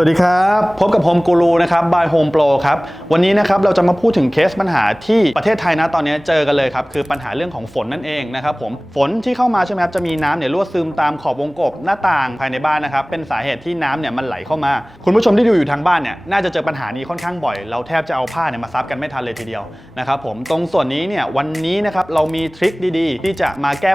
สวัสดีครับ พบกับโฮมกูรูนะครับบายโฮมโปรครับ วันนี้นะครับเราจะมาพูดถึงเคสปัญหาที่ประเทศไทยนะตอนนี้เจอกันเลยครับ คือปัญหาเรื่องของฝนนั่นเองนะครับผมฝนที่เข้ามาใช่ไหมครับจะมีน้ำเนี่ยรั่วซึมตามขอบวงกบหน้าต่างภายในบ้านนะครับ เป็นสาเหตุที่น้ำเนี่ยมันไหลเข้ามา คุณผู้ชมที่ดูอยู่ทางบ้านเนี่ยน่าจะเจอปัญหานี้ค่อนข้างบ่อย เราแทบจะเอาผ้าเนี่ยมาซับกันไม่ทันเลยทีเดียวนะครับผมตรงส่วนนี้เนี่ยวันนี้นะครับเรามีทริคดีๆ ที่จะมาแก้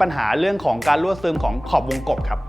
ปัญหาเรื่องของการรั่วซึมของขอบวงกบครับ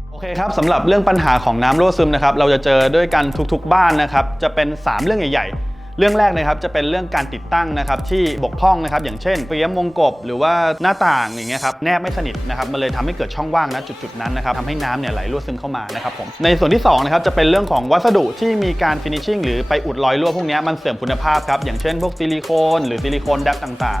คครับสำหรับเรื่องปัญหาของน้ำรั่วซึมนะครับเราจะเจอด้วยกันทุกๆบ้านนะครับจะเป็น 3 เรื่องใหญ่ๆ เรื่องแรกนะครับจะเป็นเรื่องการติดตั้งนะครับที่บกพร่องนะครับอย่างเช่นเปียมวงกบหรือว่าหน้าต่างอย่างเงี้ยครับแนบไม่สนิทนะครับมันเลยทำให้เกิดช่องว่างนะจุดๆนั้นนะครับทำให้น้ำเนี่ยไหลรั่วซึมเข้ามานะครับผมในส่วนที่2นะครับจะเป็นเรื่องของวัสดุที่มีการฟินิชชิ่งหรือไปอุดรอยรั่วพวกเนี้ยมันเสื่อมคุณภาพครับอย่างเช่นพวกซิลิโคนหรือซิลิโคนแดปต่าง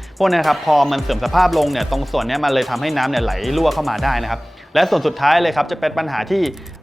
ๆพวกเนี้ยครับพอมันเสื่อมสภาพลงเนี่ยตรงส่วนนี้มันเลยทำให้น้ำเนี่ยไหลรั่วเข้ามาได้นะครับ และส่วนสุดท้ายเลยครับจะเป็นปัญหาที่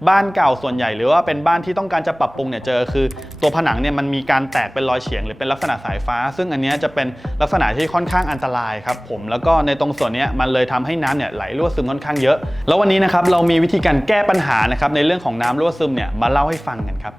บ้านเก่าส่วนใหญ่ หรือว่าเป็นบ้านที่ต้องการจะปรับปรุงเนี่ยเจอคือตัวผนังเนี่ยมันมีการแตกเป็นรอยเฉียง หรือเป็นลักษณะสายฟ้า ซึ่งอันนี้จะเป็นลักษณะที่ค่อนข้างอันตรายครับผมแล้วก็ในตรงส่วนนี้มันเลยทำให้น้ำเนี่ยไหลรั่วซึมค่อนข้างเยอะ แล้ววันนี้นะครับเรามีวิธีการแก้ปัญหานะครับในเรื่องของน้ำรั่วซึมเนี่ยมาเล่าให้ฟังกันครับ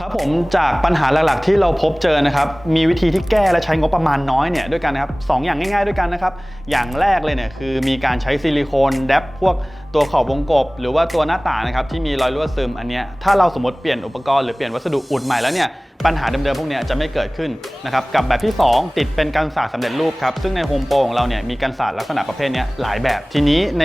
ครับผมจากปัญหาหลักๆ ที่เราพบเจอนะครับมีวิธีที่แก้และใช้งบประมาณน้อยเนี่ยด้วยกันนะครับสองอย่างง่ายๆด้วยกันนะครับอย่างแรกเลยเนี่ยคือมีการใช้ซิลิโคนแดปพวกตัวขอบวงกบ หรือว่าตัวหน้าต่างนะครับที่มีรอยรั่วซึมอันเนี้ยถ้าเราสมมติเปลี่ยนอุปกรณ์หรือเปลี่ยนวัสดุอุดใหม่แล้วเนี่ยปัญหาเดิมๆพวกนี้จะไม่เกิดขึ้นนะครับกับแบบที่ 2 ติดเป็นกันศาสตร์สำเร็จรูปครับซึ่งในโฮมโปรของเราเนี่ยมีกันศาสตร์ลักษณะประเภทนี้หลายแบบ ทีนี้ใน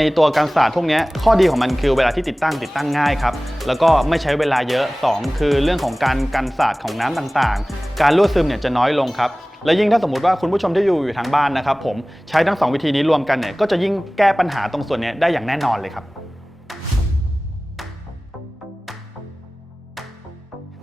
ตัวกันศาสตร์พวกนี้ข้อดีของมันคือเวลาที่ติดตั้งติดตั้งง่ายครับแล้วก็ไม่ใช้เวลาเยอะ 2 คือเรื่องของการกันศาสตร์ของน้ำต่างๆ การรั่วซึมเนี่ยจะน้อยลงครับและยิ่งถ้าสมมติว่าคุณผู้ชมที่อยู่อยู่ทางบ้านนะครับผมใช้ทั้งสองวิธีนี้รวมกันเนี่ยก็จะยิ่งแก้ปัญหาตรงส่วนนี้ได้อย่างแน่นอนเลยครับ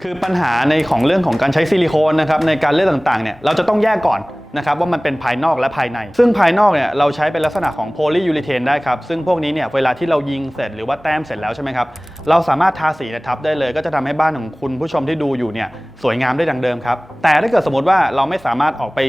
คือปัญหาในของเรื่องของการใช้ซิลิโคนนะครับในการเลือกต่างๆเนี่ยเราจะต้องแยกก่อน นะครับว่ามันเป็นภายนอกและภายใน ซึ่งภายนอกเนี่ยเราใช้เป็นลักษณะของโพลียูริเทนได้ครับซึ่งพวกนี้เนี่ยเวลาที่เรายิงเสร็จหรือว่าแต้มเสร็จแล้วใช่ไหมครับเราสามารถทาสีและทับได้เลย ก็จะทำให้บ้านของคุณผู้ชมที่ดูอยู่เนี่ยสวยงามได้ดังเดิมครับแต่ถ้าเกิดสมมติว่าเราไม่สามารถออกไป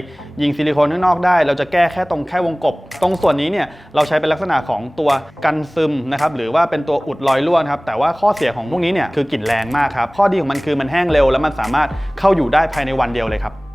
ยิงซิลิโคนข้างนอกได้ เราจะแก้แค่ตรงแค่วงกบ ตรงส่วนนี้เนี่ยเราใช้เป็นลักษณะของตัวกันซึมนะครับหรือว่าเป็นตัวอุดรอยรั่วครับแต่ว่าข้อเสียของพวกนี้เนี่ยคือกลิ่นแรงมากครับข้อดีของมันคือมันแห้งเร็ว แล้วมันสามารถเข้าอยู่ได้ภายในวันเดียวเลยครับ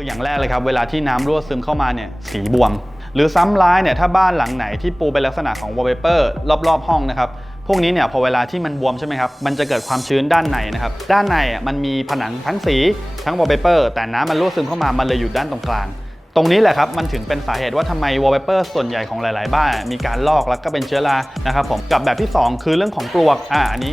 คืออย่างแรกเลยครับเวลาที่น้ำรั่วซึมเข้ามาเนี่ยสีบวม หรือซ้ำร้ายเนี่ยถ้าบ้านหลังไหนที่ปูเป็นลักษณะของวอลเปเปอร์รอบๆ ห้องนะครับพวกนี้เนี่ยพอเวลาที่มันบวมใช่ไหมครับ มันจะเกิดความชื้นด้านในนะครับ ด้านในอะมันมีผนังทั้งสีทั้งวอลเปเปอร์แต่น้ำมันรั่วซึมเข้ามา มันเลยอยู่ด้านตรงกลาง ตรงนี้แหละครับมันถึงเป็นสาเหตุว่าทำไมวอลเปเปอร์ส่วนใหญ่ของหลาย ๆ บ้านมีการลอกแล้วก็เป็นเชื้อรา นะครับผม กับแบบที่ 2 คือเรื่องของปลวก อ่า อันนี้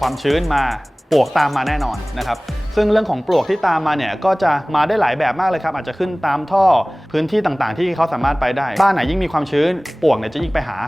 ความชื้นมาปลวกตามมาแน่นอนนะครับ ซึ่งเรื่องของปลวกที่ตามมาเนี่ยก็จะมาได้หลายแบบมากเลยครับอาจจะขึ้นตามท่อพื้นที่ต่างๆ ที่เขาสามารถไปได้ บ้านไหนยิ่งมีความชื้นปลวกเนี่ยจะยิ่งไปหา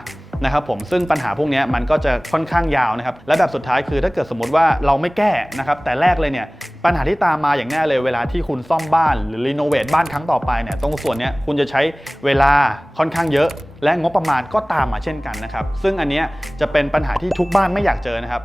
นะครับผมซึ่งปัญหาพวกนี้มันก็จะค่อนข้างยาวนะครับและแบบสุดท้ายคือถ้าเกิดสมมติว่าเราไม่แก้นะครับแต่แรกเลยเนี่ยปัญหาที่ตามมาอย่างแน่เลยเวลาที่คุณซ่อมบ้านหรือรีโนเวทบ้านครั้งต่อไปเนี่ยตรงส่วนนี้คุณจะใช้เวลาค่อนข้างเยอะ และงบประมาณก็ตามมาเช่นกันนะครับซึ่งอันนี้จะเป็นปัญหาที่ทุกบ้านไม่อยากเจอนะครับ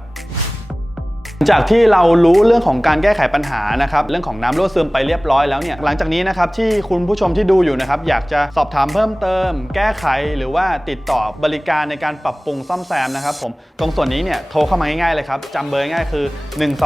จากที่เรารู้เรื่องของการแก้ไขปัญหานะครับเรื่องของน้ำรั่วซึมไปเรียบร้อยแล้วเนี่ยหลังจากนี้นะครับที่คุณผู้ชมที่ดูอยู่นะครับอยากจะสอบถามเพิ่มเติม แก้ไขหรือว่าติดต่อบริการในการปรับปรุงซ่อมแซมนะครับผมตรงส่วนนี้เนี่ยโทรเข้ามาง่ายๆเลยครับจำเบอร์ง่ายคือ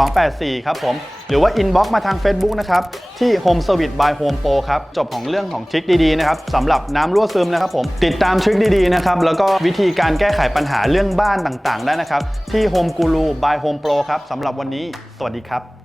1284 ครับผมหรือว่าอินบ็อกซ์มาทาง Facebook นะครับที่ Home Service by Home Pro ครับจบของเรื่องของทริคดีๆนะครับสำหรับน้ำรั่วซึมนะครับผมติดตามทริคดีๆนะครับแล้วก็วิธีการแก้ไขปัญหาเรื่องบ้านต่างๆ ได้นะครับที่ Home Guru by Home Pro ครับสำหรับวันนี้ สวัสดีครับ